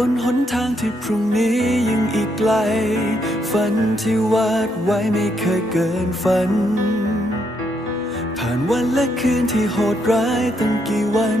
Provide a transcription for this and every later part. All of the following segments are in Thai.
บนหนทางที่พรุ่งนี้ยังอีกไกล ฝันที่วาดไว้ไม่เคยเกินฝัน ผ่านวันและคืนที่โหดร้ายตั้งกี่วัน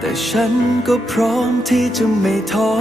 แต่ฉันก็พร้อมที่จะไม่ท้อ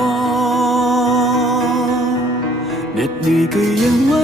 เหน็ดเหนื่อยก็ยังไหว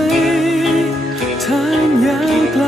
ทางยาวไกล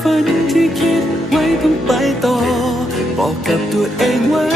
ฝันที่คิดไว้ต้องไปต่อ บอกกับตัวเองไว้ป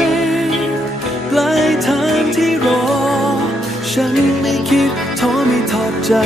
ใจ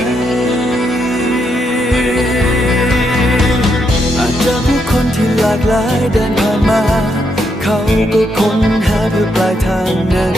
อาจจะผู้คนที่หลากหลายเดินผ่านมา เขาก็ค้นหาเพื่อปลายทางนั้น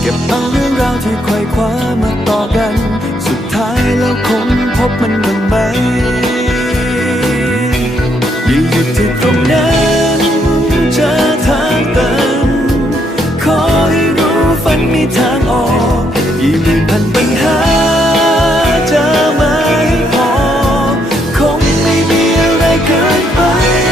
เก็บเอาเรื่องราวที่ไขว่คว้ามาต่อกัน สุดท้ายแล้วคงพบมันบ้างไหมอย่าหยุดที่ตรงนั้นจอทางตันขอให้รู้ฝันมีทางออกยี่หมื่นพัน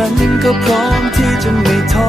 ฉันก็พร้อมที่จะไม่ท้อ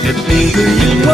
เหน็ดเหนื่อยก็ยังไว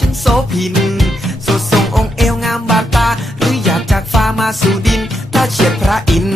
ฉันโสพินสดทรงองค์เอวงามบาดตา หรืออยากจากฟ้ามาสู่ดิน ถ้าเฉียดพระอิน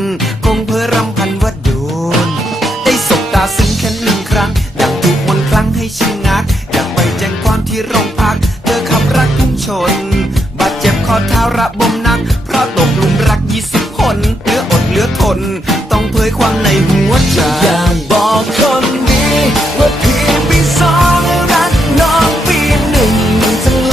คงเพอรำพันวัดโดน ได้สบตาซึ้งแค่หนึ่งครั้ง ดังถูกมนครั้งให้ชิงงักอยากไปแจ้งความที่โรงพัก เธอขับรักพุ่งชน บาดเจ็บข้อเท้าระบม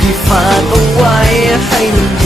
ที่ฝากเอาไว้ให้